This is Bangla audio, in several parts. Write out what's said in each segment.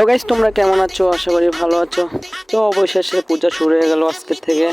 তো গাইস তোমরা কেমন আছো? আশা করি ভালো আছো। তো অবশেষে পূজা শুরু হয়ে গেল আজকের থেকে।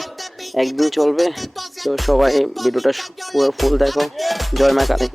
একদিন চলবে। তো সবাই ভিডিওটা পুরো ফুল দেখো। জয় মা কালী।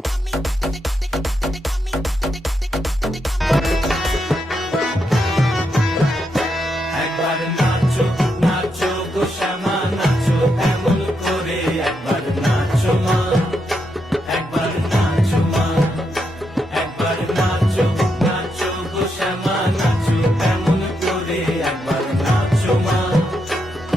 একবার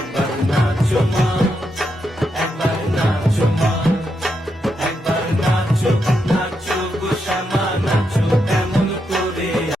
Bye.